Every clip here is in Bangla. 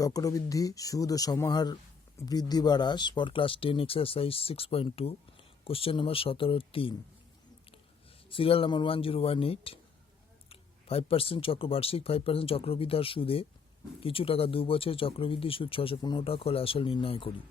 চক্রবৃদ্ধি সুদ ও সমাহার বৃদ্ধি বা হ্রাস for class ten exercise six point two question number সতেরো তিন। Serial number one zero one eight five percent চক্র বার্ষিক ফাইভ পার্সেন্ট চক্রবৃদ্ধি আর সুদে কিছু টাকা দু বছর চক্রবৃদ্ধি সুদ ছশো পনেরো টাকা হলে আসল নির্ণয় করি।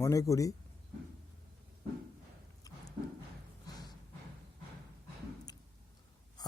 মনে করি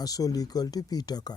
আসল ইকুয়াল টু পি টাকা।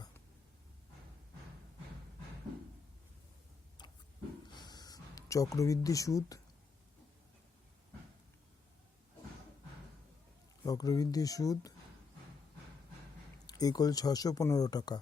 চক্রবৃদ্ধি সুদ। চক্রবৃদ্ধি সুদ ইকুয়াল ছশো পনেরো টাকা।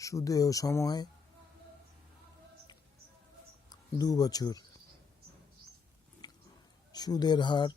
সুদে সময় দু বছর। সুদের হার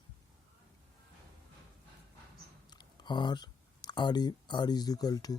হার আর R is equal to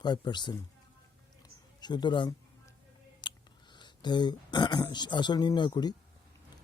five percent সুতরাং তাই আসল নির্ণয় করি।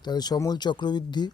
তাহলে সমূল চক্রবৃদ্ধি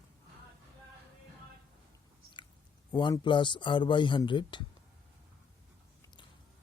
one plus R by hundred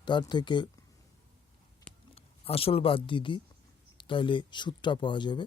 তার থেকে আসল বাদ দিয়ে দিই তাহলে সুদটা পাওয়া যাবে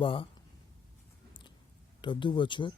বা দু বছর।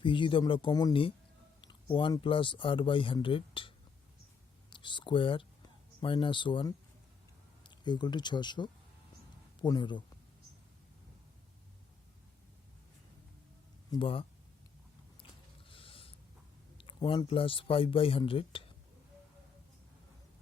পি যদি আমরা কমন নিই one plus R by hundred square minus one equal to ছশো পনেরো। বা one plus five by hundred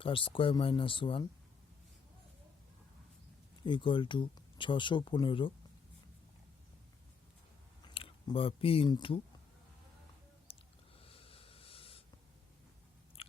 তার square minus one equal to ছশো পনেরো বা পি ইন্টু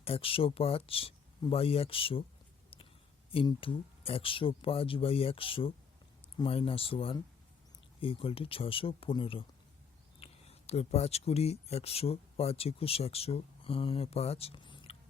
একশো পাঁচ বাই একশো ইন্টু একশো পাঁচ বাই একশো মাইনাস ওয়ান ইকুয়াল টু ছশো পনেরো। তাহলে পাঁচ কুড়ি একশো, পাঁচ একুশ একশো পাঁচ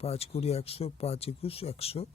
পাঁচ কুড়ি একশো, পাঁচ একুশ একশো,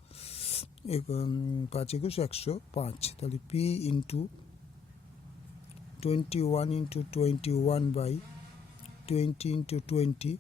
এক- পাঁচ একুশ একশো পাঁচ। তাহলে P into twenty one into twenty one by twenty into twenty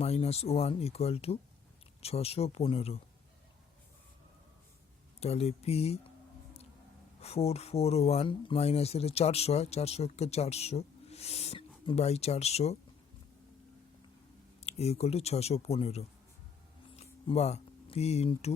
minus one equal to ছশো পনেরো। তাহলে P four four one minus এটা চারশো হয় চারশোকে চারশো বাই চারশো ইকুয়াল টু ছশো পনেরো। বা P into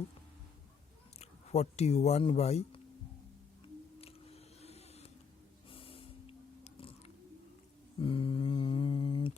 forty one by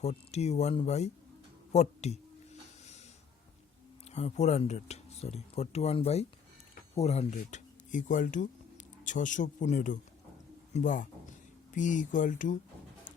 forty one by forty four hundred sorry forty one by four hundred equal to ছশো পনেরো বা পি ইকুয়াল টু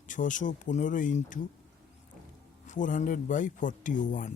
ছশো পনেরো into four hundred by forty one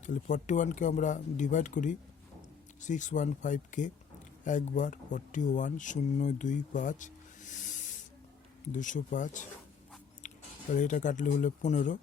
তাহলে ফর্টি ওয়ানকে আমরা ডিভাইড করি সিক্স ওয়ান ফাইভকে একবার ফর্টি ওয়ান শূন্য দুই পাঁচ, দুশো পাঁচ। তাহলে এটা কাটলে হলো পনেরো।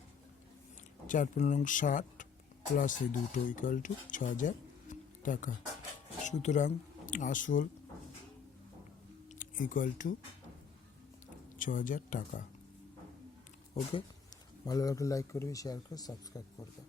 চার পনেরো ষাট প্লাস এই দুটো ইকুয়াল টু ছ হাজার টাকা। সুতরাং আসল ইকুয়াল টু ছ হাজার টাকা। ওকে ভালো লাগলে লাইক করবে শেয়ার করে সাবস্ক্রাইব করবে।